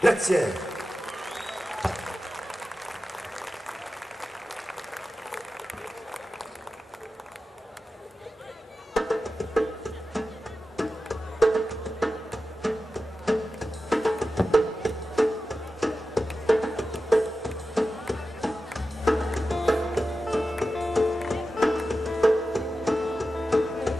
Grazie.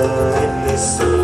Viene dall'Oriente e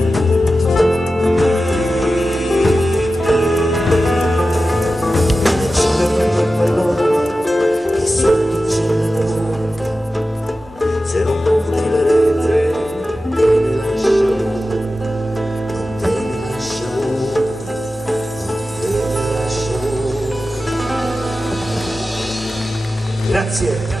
grazie.